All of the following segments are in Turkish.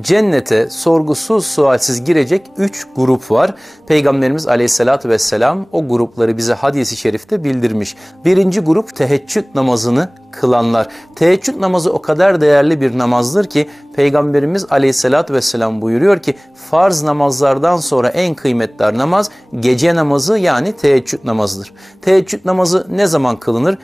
cennete sorgusuz sualsiz girecek üç grup var. Peygamberimiz aleyhissalatü vesselam o grupları bize hadisi şerifte bildirmiş. Birinci grup teheccüd namazını kılanlar. Teheccüd namazı o kadar değerli bir namazdır ki Peygamberimiz aleyhissalatü vesselam buyuruyor ki farz namazlardan sonra en kıymetli namaz gece namazı yani teheccüd namazıdır. Teheccüd namazı ne zaman kılınır?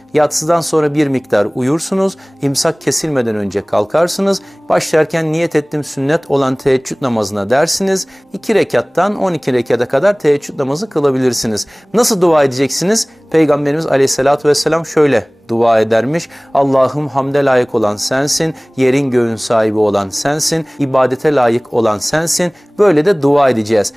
Yatsıdan sonra bir miktar uyursunuz, imsak kesilmeden önce kalkarsınız, başlarken niyet ettim sünnet olan teheccüd namazına dersiniz. 2 rekattan 12 rekata kadar teheccüd namazı kılabilirsiniz. Nasıl dua edeceksiniz? Peygamberimiz aleyhissalatü vesselam şöyle dua edermiş. Allah'ım hamde layık olan sensin, yerin göğün sahibi olan sensin, ibadete layık olan sensin. Böyle de dua edeceğiz.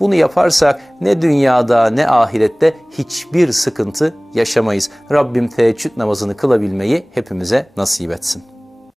Bunu yaparsak ne dünyada ne ahirette hiçbir sıkıntı yaşamayız. Rabbim teheccüd namazını kılabilmeyi hepimize nasip etsin.